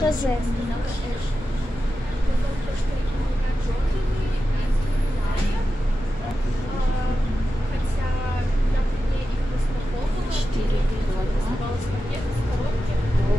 грози.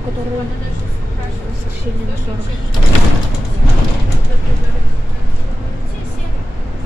которого сокращение на 40.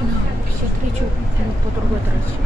На 53 по другой трассе.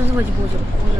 использовать будем.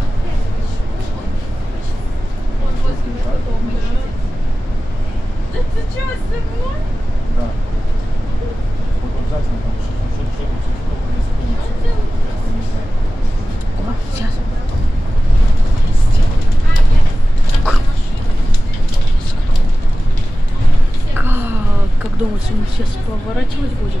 сейчас поворачивать будем?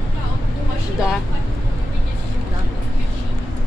Да. Да.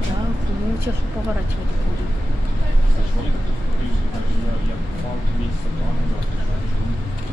Да, мы сейчас поворачивать будем.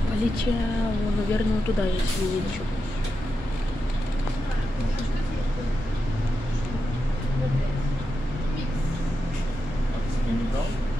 Полетел, наверное, туда, если не вижу. Микс.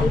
Тебе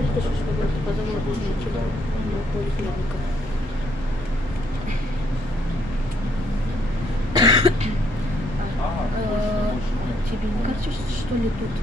не кажется, что ли тут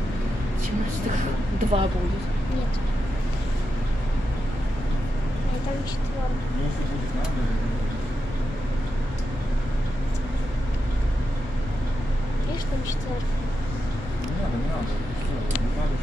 17 два будет? Нет. Я там четвертый. Видишь, там четвертый. Не надо, не надо. Не надо,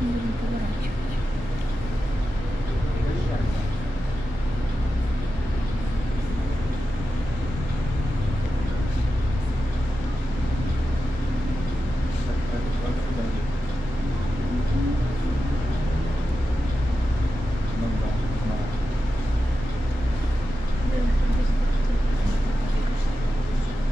надо не поворачивать.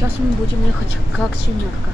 Сейчас мы будем ехать как семерка.